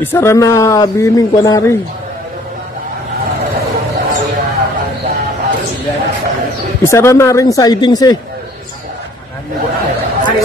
Isara na bining ko na rin. Isara na rin sidings eh.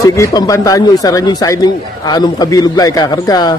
Sige, pambantaan nyo, isara nyo yung siding, ano mo kabilog lang, ikakarga.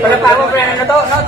Pagkatawa pa na to, no?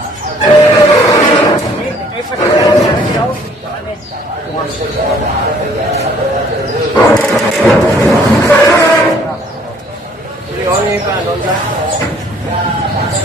Ay, pasigalan niya rin daw.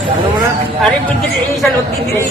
Ano mo na? Ari, buntis yung isa lot, hindi rin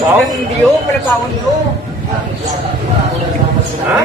yung video, palapawon ko. Ha?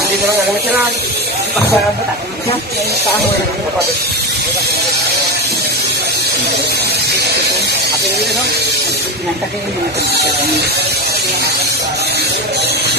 Hindi mo lang gagamit siya lang. Paksaran ba tayo? Saan mo lang kapatid?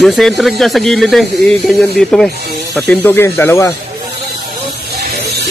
Yung centric dyan sa gilid eh, i ganyan dito eh. Patindog eh, dalawa.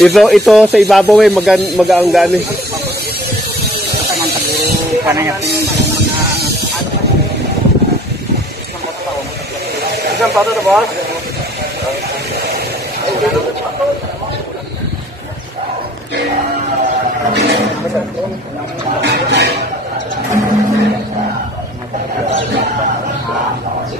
Ito, ito sa ibabaw eh, magan, magaanggaan eh. Isang pato na boss?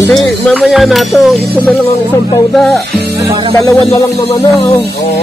Hindi, mamaya na to. Ito na lang ang isang pauda. Dalawa na lang naman na. Oh. Oo.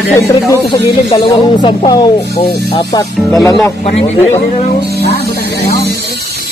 Centric dito sa gilid, dalawang sampaw. O, apat. Dala na. Lang. Lang.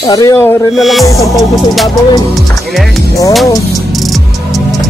Ario, rin na lang yung sampaw dito sa ibabaw eh. Ile? Oo.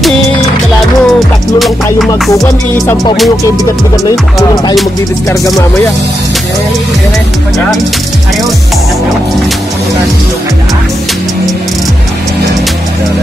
Di, kailangan tatlo lang tayo magkukan. I-sampaw mo yung kay bigat-bigat na yun. Tatlo lang tayo magdidiskarga mamaya. Jangan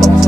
lupa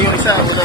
Ayo. yung isa, una.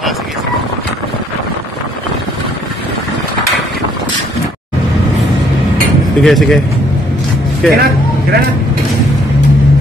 Ah, sige, sige. Sige, sige. Sige. Granat, granat.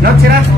Not sira.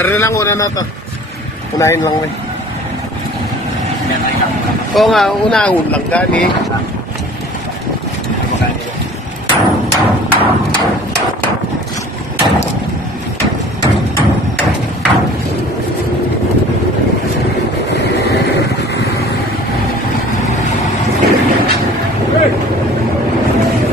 Pero lang una na to. Unahin lang eh. Oo nga, unahon lang gani. Magkano